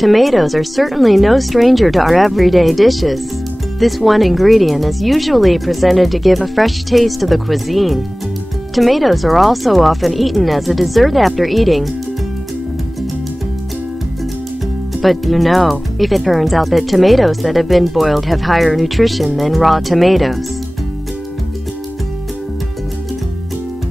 Tomatoes are certainly no stranger to our everyday dishes. This one ingredient is usually presented to give a fresh taste to the cuisine. Tomatoes are also often eaten as a dessert after eating. But you know, if it turns out that tomatoes that have been boiled have higher nutrition than raw tomatoes.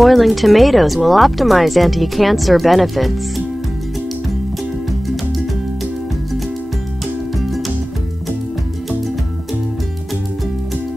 Boiling tomatoes will optimize anti-cancer benefits.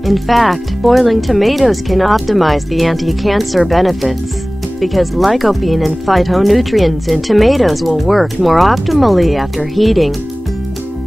In fact, boiling tomatoes can optimize the anti-cancer benefits, because lycopene and phytonutrients in tomatoes will work more optimally after heating.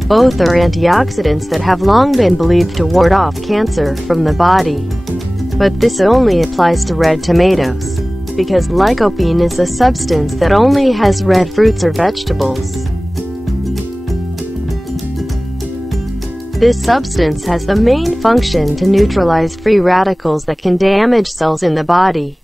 Both are antioxidants that have long been believed to ward off cancer from the body. But this only applies to red tomatoes, because lycopene is a substance that only has red fruits or vegetables. This substance has the main function to neutralize free radicals that can damage cells in the body.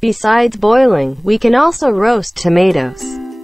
Besides boiling, we can also roast tomatoes,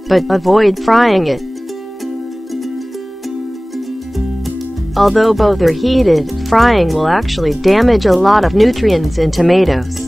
but avoid frying it. Although both are heated, frying will actually damage a lot of nutrients in tomatoes.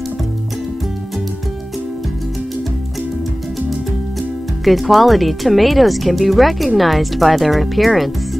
Good quality tomatoes can be recognized by their appearance.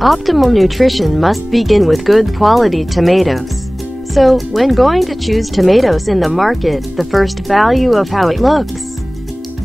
Optimal nutrition must begin with good quality tomatoes. So, when going to choose tomatoes in the market, the first value of how it looks.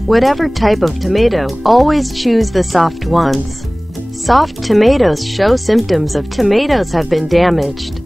Whatever type of tomato, always choose the soft ones. Soft tomatoes show symptoms of tomatoes have been damaged.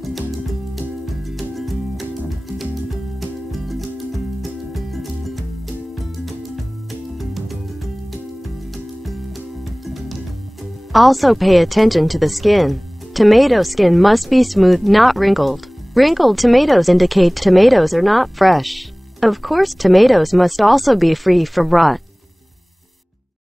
Also pay attention to the skin. Tomato skin must be smooth, not wrinkled. Wrinkled tomatoes indicate tomatoes are not fresh. Of course tomatoes must also be free from rot.